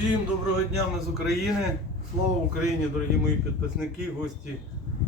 Всім доброго дня, ми з України. Слава Україні, дорогі мої підписники, гості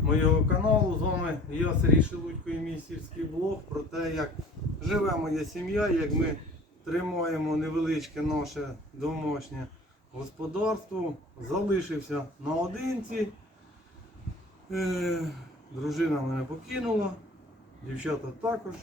моєго каналу. З вами я, Сергій Шелудько і мій сільський блог про те, як живе моя сім'я, як ми тримаємо невеличке наше домашнє господарство. Залишився наодинці. Е, Дружина мене покинула, дівчата також.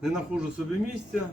Не знаходжу собі місця.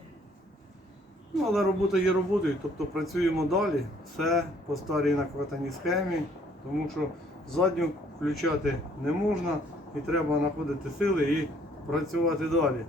Ну, але робота є роботою, тобто працюємо далі. Все по старій накватаній схемі, тому що задню включати не можна і треба знаходити сили і працювати далі.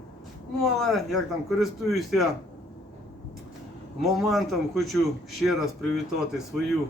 Ну, але як там користуюся моментом, хочу ще раз привітати свою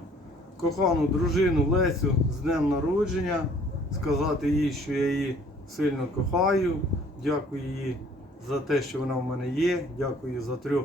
кохану дружину Лесю з днем народження, сказати їй, що я її сильно кохаю. Дякую їй за те, що вона в мене є. Дякую за трьох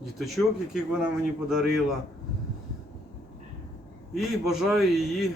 діточок, яких вона мені подарила. І бажаю їй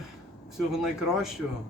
всього найкращого,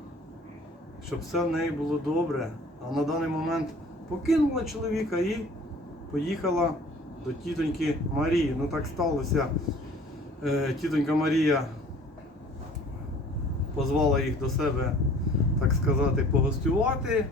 щоб все в неї було добре. А на даний момент покинула чоловіка і поїхала до тітоньки Марії. Ну так сталося. Е, Тітонька Марія позвала їх до себе, так сказати, погостювати.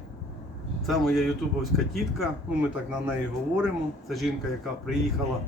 Це моя ютубовська тітка, ну ми так на неї говоримо. Це жінка, яка приїхала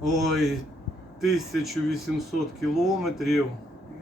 ой, 1800 кілометрів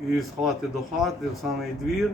із хати до хати в самий двір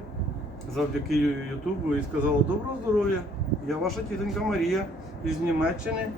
завдяки Ютубу і сказала доброго здоров'я, я ваша тітонька Марія із Німеччини,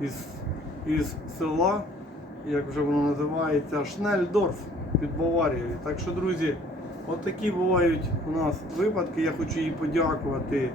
із, із села, як вже воно називається, Шнельдорф під Баварією. Так що, друзі, от такі бувають у нас випадки. Я хочу їй подякувати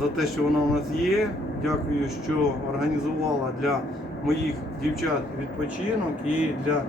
за те, що вона у нас є. Дякую, що організувала для моїх дівчат відпочинок і для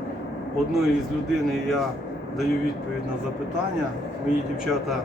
одної з людини я даю відповідь на запитання. Мої дівчата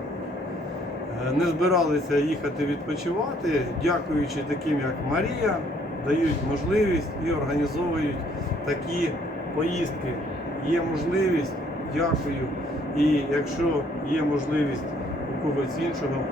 е, не збиралися їхати відпочивати, дякуючи таким, як Марія, дають можливість і організовують такі поїздки. Є можливість, дякую. І якщо є можливість у когось іншого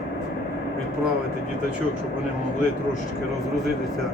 відправити діточок, щоб вони могли трошечки розгрузитися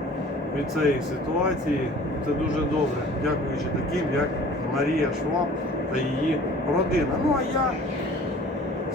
від цієї ситуації, це дуже добре, дякуючи таким, як Марія Шваб та її родина. Ну а я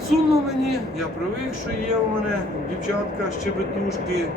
сумно мені, я привик, що є у мене дівчатка щебетушки.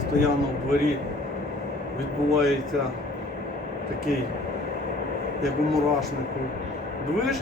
Стояно в дворі відбувається такий, як у мурашнику, движ.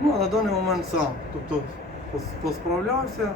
Ну, а на даний момент сам. Тобто посправлявся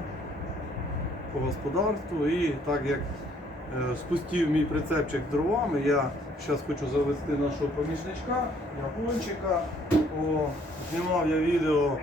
по господарству і так як е, спустів мій прицепчик дровами, я зараз хочу завести нашого помічничка, япончика. О, знімав я відео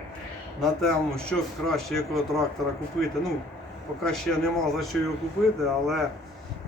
на тему, що краще якого трактора купити. Ну, поки ще нема за що його купити, але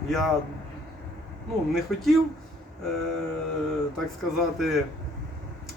я ну, не хотів, е, так сказати,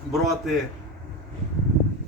брати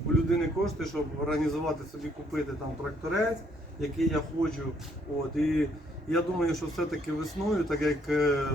у людини кошти, щоб організувати собі купити там тракторець, який я хочу. От, і я думаю, що все-таки весною, так як е,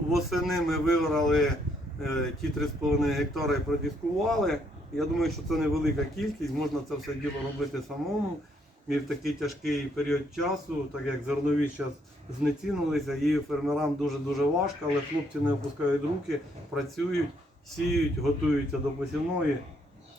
восени ми вибрали е, ті 3,5 гектара і продискували. Я думаю, що це невелика кількість, можна це все діло робити самому. І в такий тяжкий період часу, так як зернові зараз знецінилися, і фермерам дуже-дуже важко, але хлопці не опускають руки, працюють, сіють, готуються до посівної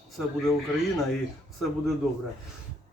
все буде Україна і все буде добре.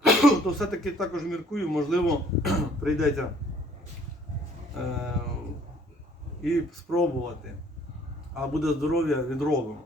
То все-таки також міркую, можливо, прийдеться е, і спробувати. А буде здоров'я, відробимо.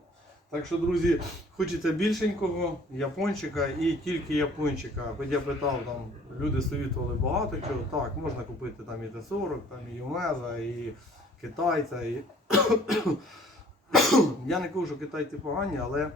Так що, друзі, хочеться більшенького япончика і тільки япончика. Хоч я питав, там люди совітували багато чого. Так, можна купити там і Т-40, там і Юмеза, і китайця. І... я не кажу, що китайці погані, але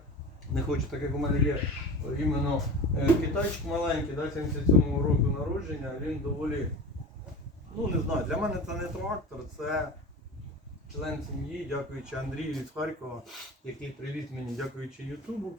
не хочу, так як у мене є іменно е, китайчик маленький, да, 77-го року народження, він доволі, ну не знаю, для мене це не трактор, це член сім'ї, дякуючи Андрію з Харкова, який привіз мені, дякуючи Ютубу.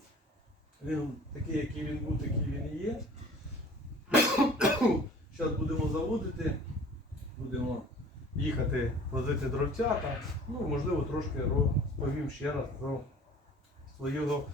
Він такий, який він був, такий він і є. Зараз будемо заводити, будемо їхати возити дровцята. Ну, можливо, трошки розповім ще раз про свого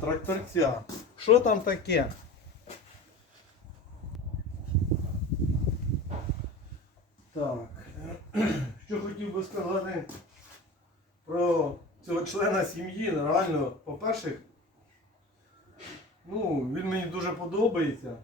тракторця. Що там таке? Так. Що хотів би сказати про цього члена сім'ї реально, по-перше, ну, він мені дуже подобається.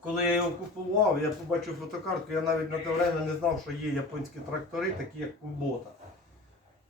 Коли я його купував, я побачив фотокартку, я навіть на те время не знав, що є японські трактори, такі як Кубота.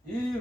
І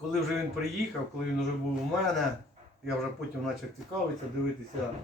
коли вже він приїхав, коли він вже був у мене, я вже потім почав цікавитися, дивитися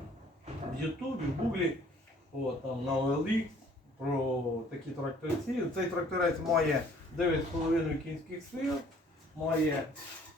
в Ютубі, в Гуглі, там, на OLX про такі тракторці. Цей тракторець має 9,5 кінських сил, має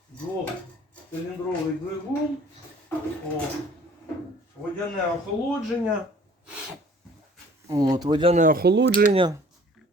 двохциліндровий двигун, водяне охолодження. От, водяне охолодження.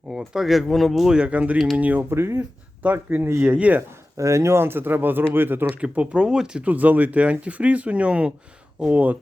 От, так як воно було, як Андрій мені його привіз, так він і є. Є нюанси треба зробити трошки по проводці. Тут залити антифріз у ньому. От.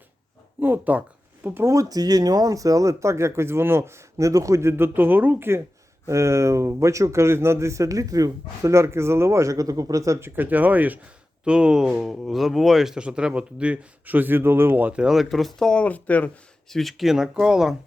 Ну так. По проводці є нюанси, але так якось воно не доходить до того руки. Е, бачок, кажуть, на 10 літрів солярки заливаєш, як таку прицепчика тягаєш, то забуваєшся, що треба туди щось доливати. Електростартер, свічки накала,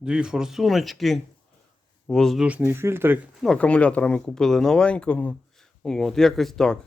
дві форсуночки, воздушний фільтрик. Ну, акумулятора ми купили новенького. От, якось так.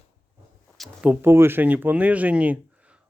По повишені, понижені.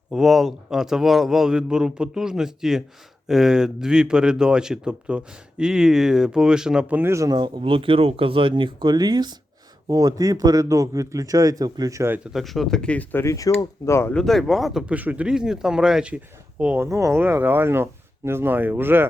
Вал, а це вал, вал відбору потужності, е, дві передачі, тобто, і повишена понижена, блокіровка задніх коліс. От, і передок відключається, включається. Так що такий старічок. Да, людей багато пишуть різні там речі. О, ну, але реально не знаю. Вже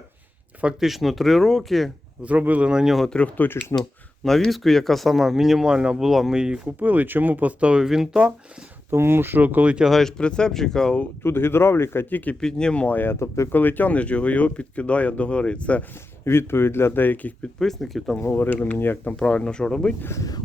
фактично три роки зробили на нього трьохточечну навіску, яка сама мінімальна була, ми її купили. Чому поставив вінта? Тому що коли тягаєш прицепчика, тут гідравліка тільки піднімає. Тобто, коли тягнеш його, його підкидає догори. Це відповідь для деяких підписників. Там говорили мені, як там правильно що робити.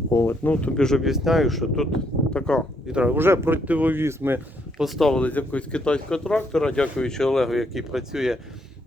От. Ну, тобі ж об'ясняю, що тут така гідравліка. Вже противовіз ми поставили з якогось китайського трактора, дякуючи Олегу, який працює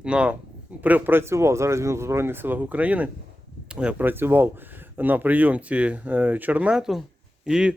на працював зараз він у Збройних силах України. е, Працював на прийомці е, чермету і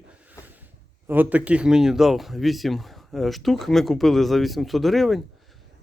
От таких мені дав 8 е, штук. Ми купили за 800 гривень.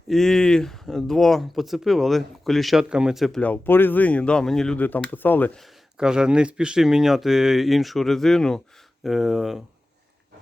І два поцепив, але коліщатками цепляв. По резині, да, мені люди там писали, каже, не спіши міняти іншу резину. Е,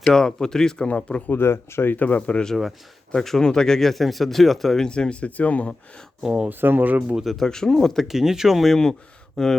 ця потріскана проходить, ще і тебе переживе. Так що, ну, так як я 79, а він 77-го, о, все може бути. Так що, ну, от такі. Нічого ми йому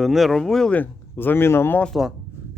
не робили. Заміна масла.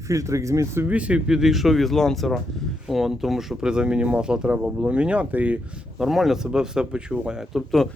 Фільтрик з Mitsubishi підійшов із ланцера, О, тому що при заміні масла треба було міняти і нормально себе все почуває. Тобто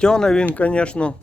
тяне він, звісно,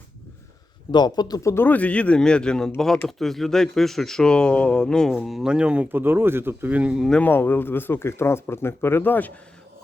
да, по, по дорозі їде медленно. Багато хто з людей пишуть, що ну, на ньому по дорозі, тобто він не мав високих транспортних передач.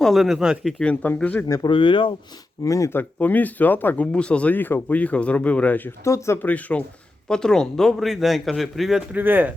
Ну, але не знаю, скільки він там біжить, не провіряв. Мені так по місцю, а так у буса заїхав, поїхав, зробив речі. Хто це прийшов? Патрон, добрий день, каже, привіт, привіт.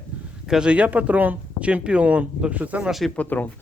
Каже, я патрон, чемпіон. Так що це наш патрон.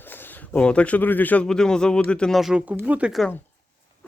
О, так що, друзі, зараз будемо заводити нашого кубутика.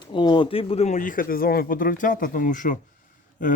От, і будемо їхати з вами по дровцята, тому що е,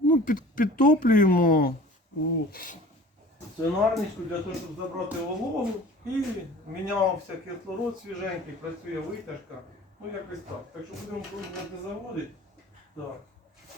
ну, під, підтоплюємо у свинарничку для того, щоб забрати вологу. І мінявся кислород свіженький, працює витяжка. Ну якось так. Так що будемо пробувати заводити. Так.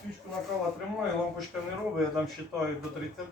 Свічку накала тримаю, лампочка не робить, я там вважаю до 30,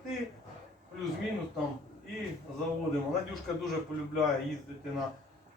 плюс-мінус там і заводимо. Надюшка дуже полюбляє їздити на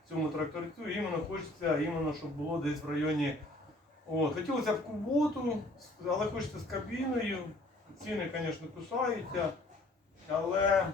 цьому тракторцю. Іменно хочеться, іменно, щоб було десь в районі. От. Хотілося б куботу, але хочеться з кабіною. Ціни, звісно, кусаються. Але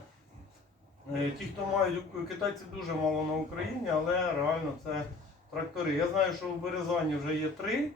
е, ті, хто мають китайці дуже мало на Україні, але реально це трактори. Я знаю, що в Березані вже є три.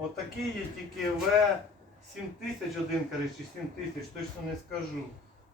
Отакий є тільки В 7001, каже, чи 7000, точно не скажу.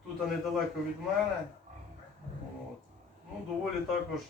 Тут недалеко від мене. От. Ну, доволі також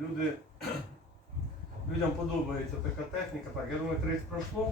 люди, людям подобається така техніка. Так, я думаю, 30 пройшло.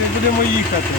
навіть будемо їхати.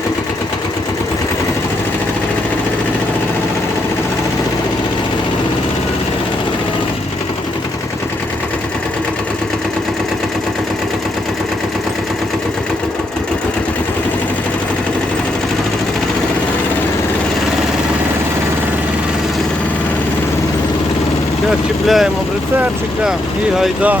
Чіпляємо прицепчика і гайда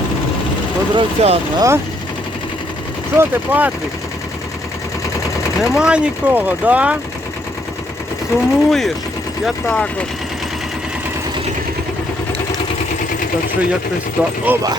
по дровцяту, а? Що ти, Патрік? Нема нікого, да? Сумуєш? Я також. Так що якось так. Оба!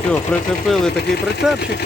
Все, прицепили такий прицепчик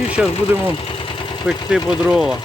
і зараз будемо пекти по дрова.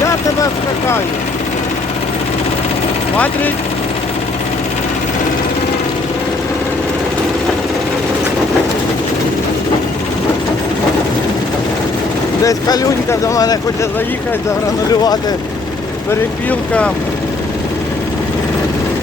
Я тебе скакаю. Патрік. Десь калюнька до мене хоче заїхати, загранулювати перепілка.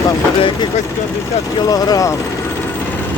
Там буде якихось 50 кілограм.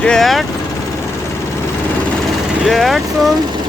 Джек. Джексон.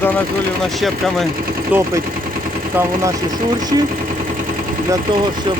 Надежда Анатоліївна щепками топить там у наші шурші для того, щоб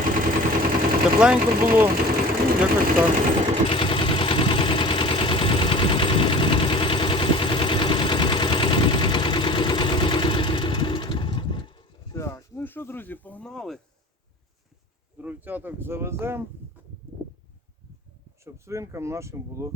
тепленько було. Якось так. Так, ну що, друзі, погнали. Дровцяток завеземо, щоб свинкам нашим було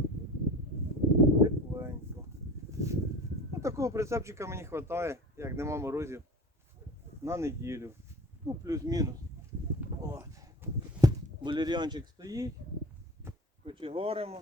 тепленько. Такого прицепчика мені вистачає, як нема морозів, на неділю. Ну, плюс-мінус. От. Болір'янчик стоїть, кочегаримо.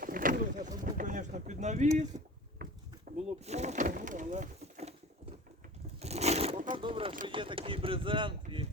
Хотілося, щоб був, звісно, під навіс. Було б класно, ну, але поки добре, що є такий брезент і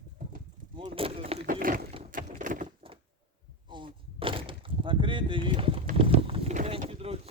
можна це все діло накрити і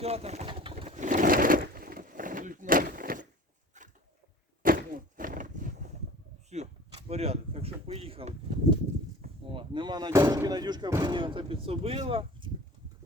О. все, порядок, так що поїхали. О, нема Надюшки, Надюшка мені оце підсобила.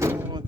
От.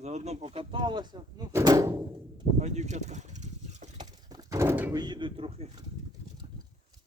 Заодно покаталася. Ну, а дівчатка поїдуть трохи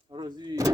розвіють.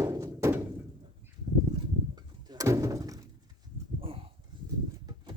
Так.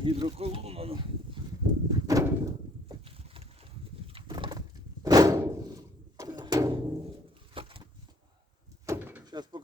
Гідроколона.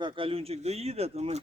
Поки калюнчик доїде, то ми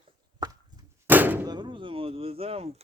загрузимо, відвеземо.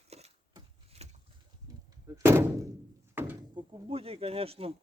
По куботі, звісно,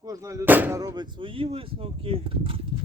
кожна людина робить свої висновки,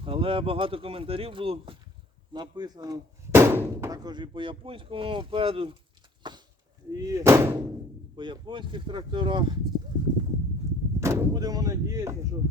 але багато коментарів було написано також і по японському мопеду, і по японських тракторах. Будемо надіятися, що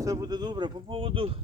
все буде добре. По поводу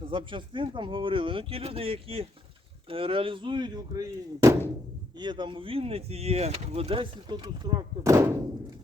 запчастин там говорили. Ну ті люди, які е, реалізують в Україні, є там у Вінниці, є в Одесі тут трактор.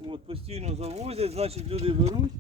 От, постійно завозять, значить люди беруть.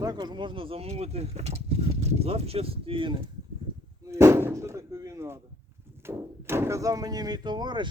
Також можна замовити запчастини. Ну, якщо такові треба. Казав мені мій товариш,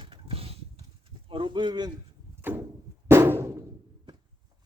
робив він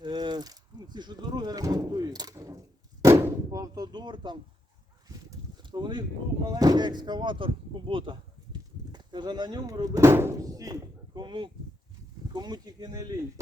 е, ну, ці що дороги ремонтують. Автодор там. То в них був маленький екскаватор Кубота. Каже, на ньому робили всі, кому, кому тільки не лінь.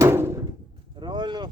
Реально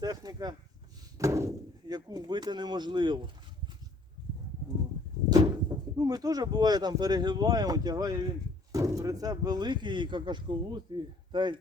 техніка, яку вбити неможливо. Ну, ми теж буває там перегибаємо, тягає він прицеп великий, і какашковоз, і та й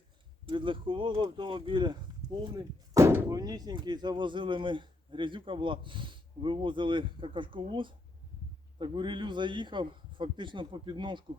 від легкового автомобіля повний, повнісінький. Це возили ми, грязюка була, вивозили какашковоз. Так у заїхав, фактично по підножку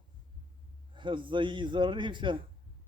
зарився,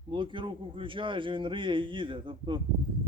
блокіровку включаєш, він риє і їде. Тобто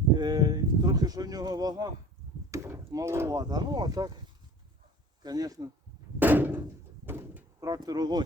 е, трохи що в нього вага маловата. Ну а так, звісно, трактор огонь.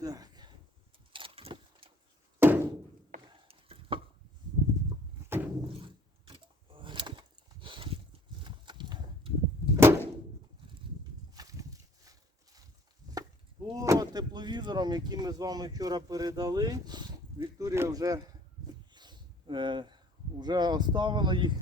Так. По тепловізорам, які ми з вами вчора передали, Вікторія вже, е, вже оставила їх.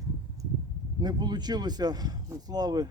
Не вийшло у Слави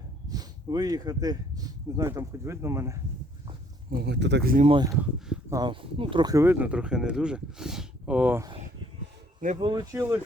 виїхати. Не знаю, там хоч видно мене. О, то так знімаю. А, ну трохи видно, трохи не дуже. О, не вийшло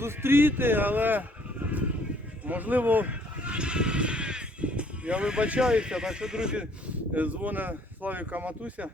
зустріти, але можливо я вибачаюся. Так що, друзі, е, дзвоне Славіка Матуся.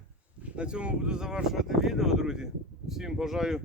На цьому буду завершувати відео, друзі. Всім бажаю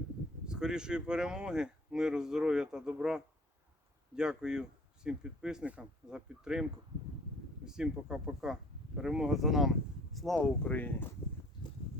скорішої перемоги, миру, здоров'я та добра. Дякую всім підписникам за підтримку. Всім пока-пока. Перемога за нами. Слава Україні!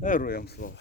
Героям слава!